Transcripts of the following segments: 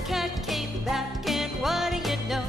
the cat came back, and what do you know?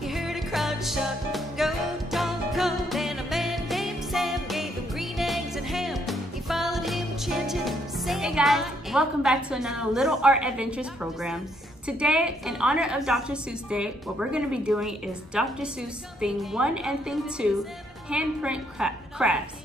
He heard a crowd shout, Go, dog, go. Then a man named Sam gave him green eggs and ham. He followed him, chanting. Hey guys, welcome back to another Little Art Adventures program. Today, in honor of Dr. Seuss Day, what we're going to be doing is Dr. Seuss Thing 1 and Thing 2 handprint cra- crafts.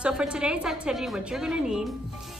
So for today's activity, what you're going to need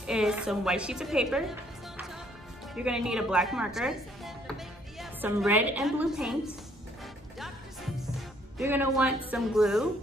is some white sheets of paper. You're going to need a black marker, some red and blue paint. You're to want some glue.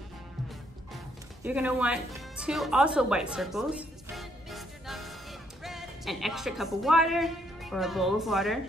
You're to want two also white circles, an extra cup of water or a bowl of water,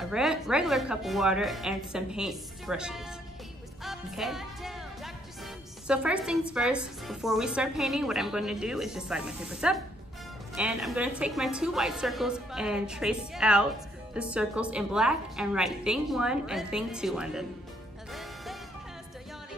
a re regular cup of water, and some paint brushes. Okay? So first things first, before we start painting, what I'm going to do is just slide my papers up. And I'm going to take my two white circles and trace out the circles in black and write thing one and thing two on them.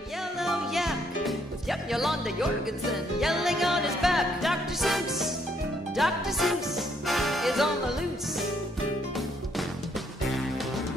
Yellow yak with Yep Yolanda Jorgensen yelling on his back. Dr. Seuss, Dr. Seuss is on the loose.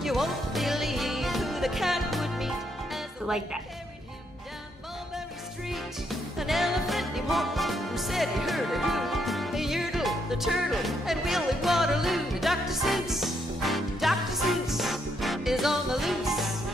You won't believe who the cat would meet as So like that. carried him down Mulberry Street. An elephant named who said he heard a Yertle, the turtle, and Willie Waterloo. Dr. Seuss, Dr. Seuss is on the loose.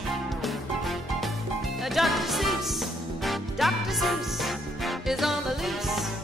Uh, Dr. Seuss, Dr. Seuss is on the loose.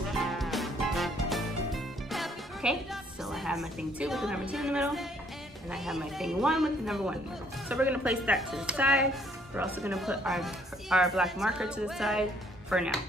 Okay, so I have my thing two with the number two in the middle, and I have my thing one with the number one. So we're gonna place that to the side. We're also gonna put our, our black marker to the side for now.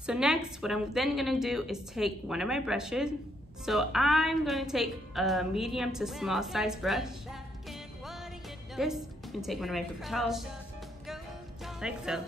So next, what I'm then gonna do is take one of my brushes. So I'm gonna take a medium to small size brush. This, and take one of my paper towels, like so.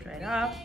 Dry it off.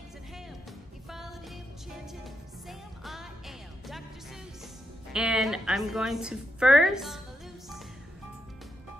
And I'm going to first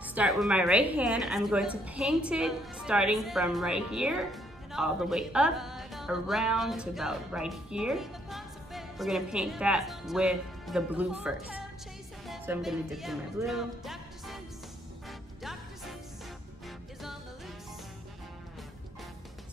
start with my right hand. I'm going to paint it starting from right here all the way up around to about right here. We're gonna paint that with the blue first. So I'm gonna dip in my blue.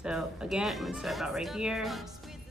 So again, I'm gonna start about right here,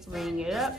bring it up.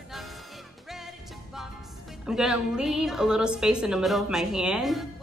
I'm gonna leave a little space in the middle of my hand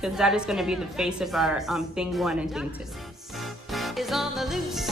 because that is gonna be the face of our um, thing one and thing two. is on the loose.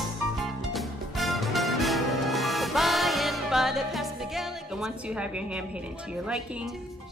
And by, they passed Miguel So once you have your hand painted to your liking,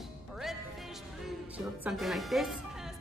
it should look something like this.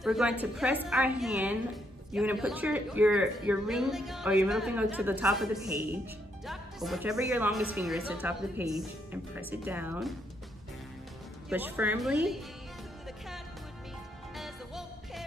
We're going to press our hand. You're gonna put your, your, your ring or your middle finger to the top of the page, or whichever your longest finger is to the top of the page, and press it down. Push firmly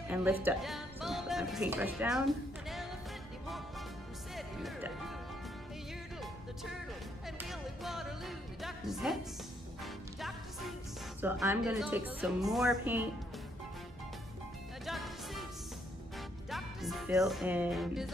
and lift up. So put my paintbrush down. Lift up. Okay. So I'm gonna take some more paint and fill in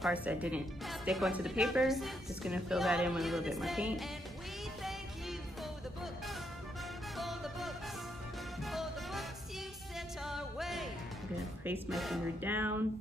parts that didn't stick onto the paper. Just gonna fill that in with a little bit more paint. I'm gonna place my finger down.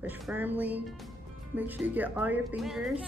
Push firmly. Make sure you get all your fingers.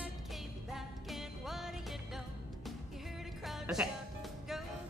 Okay.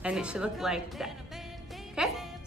And it should look like that.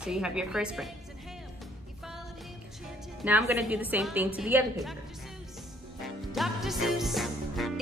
So you have your first print. Now I'm gonna do the same thing to the other paper. Dr. Seuss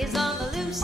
is on the loose.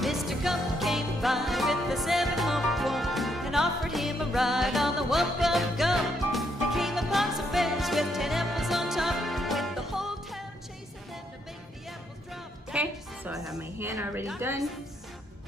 Mr. Gump came by with the seven hump and offered him a ride on the Wump of Gump. They came upon some bears with ten apples on top, with the whole town chasing them to make the apples drop. Okay, so I have my hand already done.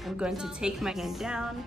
I'm going to take my hand down,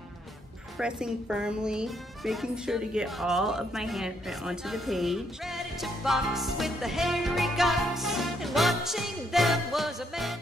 pressing firmly, making sure to get all of my handprint onto the page. Ready to box with the hairy gocks, and watching them was a man.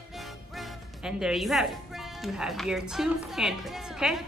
And there you have it. You have your two handprints, okay?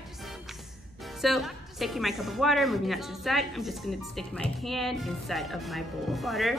So taking my cup of water, moving that to the side, I'm just gonna stick my hand inside of my bowl of water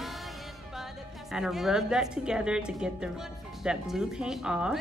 and rub that together to get the that blue paint off.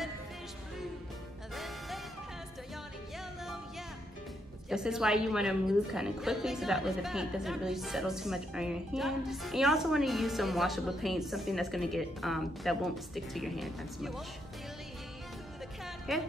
This is why you want to move kind of quickly so that way the paint doesn't really settle too much on your hand. And you also want to use some washable paint, something that's going to get, um, that won't stick to your hand as much. Okay.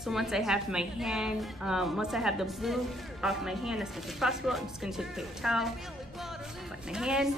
So once I have my hand, um, once I have the blue off my hand as much as possible, I'm just going to take a paper towel, wipe my hand.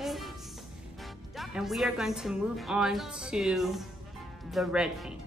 Okay and we are going to move on to the red paint.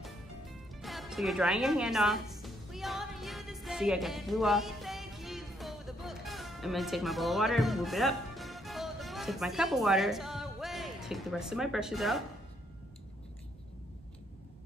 So you're drying your hand off. See, I got the blue off. I'm gonna take my bowl of water, move it up, take my cup of water, take the rest of my brushes out,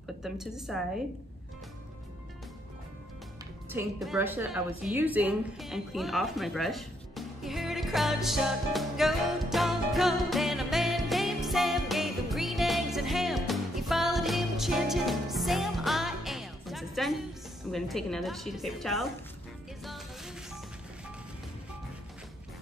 put them to the side, take the brush that I was using and clean off my brush. You heard a crowd shout, go, go, done, I'm gonna take another sheet of paper towel,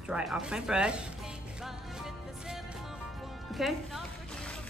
dry off my brush. Okay?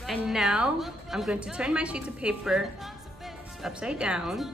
And now I'm going to turn my sheet of paper upside down.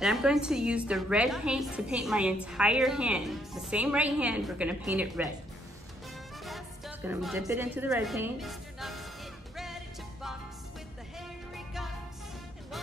And I'm going to use the red paint to paint my entire hand. The same right hand, we're gonna paint it red. Just gonna dip it into the red paint.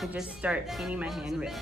And just start painting my hand red.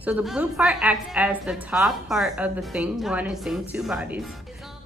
So the blue part acts as the top part of the thing one and thing two bodies.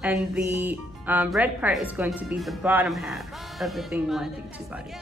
And the um, red part is going to be the bottom half of the thing one, thing two bodies.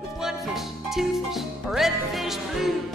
With one fish, two fish, red fish, blue.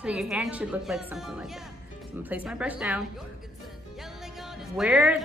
So your hand should look like something like that. I'm gonna place my brush down where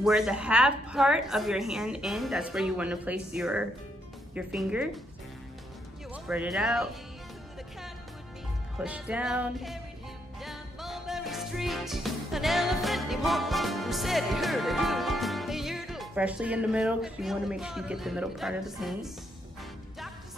where the half part of your hand in, that's where you want to place your your finger. Spread it out. Push down. Freshly in the middle, because you want to make sure you get the middle part of the paint.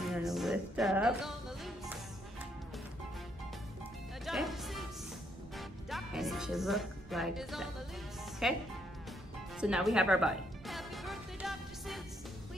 You're going to lift up. Okay. And it should look like that. Okay? So now we have our body.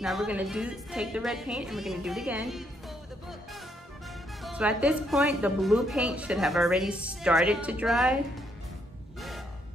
Now we're gonna do take the red paint and we're gonna do it again. So at this point, the blue paint should have already started to dry.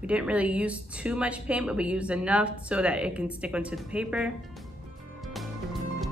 We didn't really use too much paint, but we used enough so that it can stick onto the paper.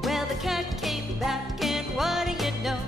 Well, the cat came back and what do you know?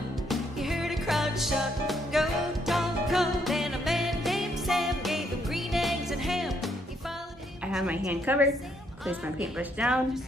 He heard a crowd shout, go, dog, go. have my hand covered, place my paintbrush down.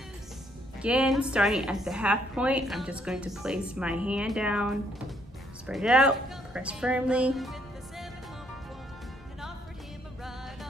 Again, starting at the half point, I'm just going to place my hand down, spread it out, press firmly,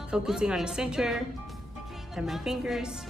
focusing on the center and my fingers.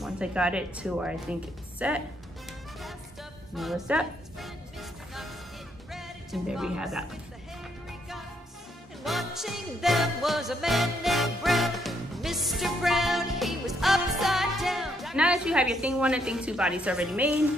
Once I got it to where I think it's set, lift up. And there we have that one. Watching them was a man named Brown. Mr. Brown, he was upside down. Now that you have your thing one and thing two bodies already made,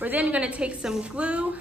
we're then gonna take some glue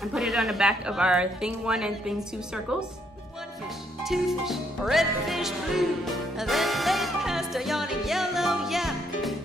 and put it on the back of our thing one and thing two circles. One fish, two fish, red fish, blue. And then they passed a yawning yellow yak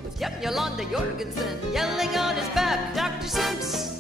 with Yup Yolanda Jorgensen yelling on his back. Dr. Seuss.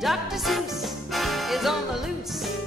Dr. Seuss is on the loose.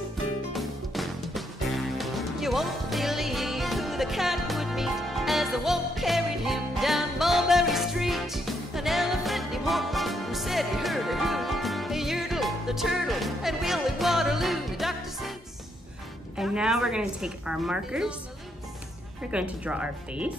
You won't believe who the cat would meet as the wolf carried him down Mulberry Street. An elephant named who said he heard a who. A Yertle, the turtle, and Willie Waterloo. Dr. Seuss. And now we're going to take our markers. We're going to draw our face.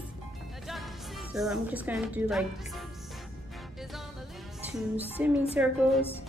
So I'm just going to do like two semicircles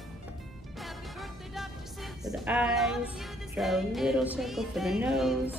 for the eyes, draw a little circle for the nose.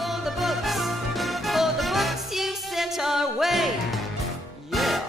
For the books, for the books you sent our way. Yeah.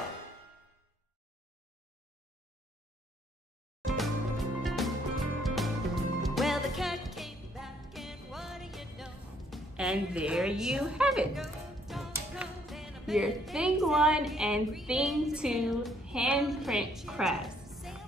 Well, the cat came back and what do you know? And there you have it. Your thing one and thing two handprint crafts.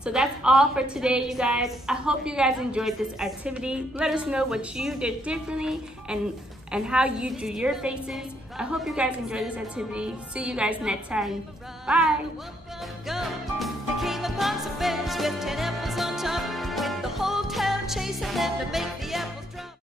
So that's all for today, you guys. I hope you guys enjoyed this activity. Let us know what you did differently and, and how you drew your faces. I hope you guys enjoyed this activity. See you guys next time. Bye.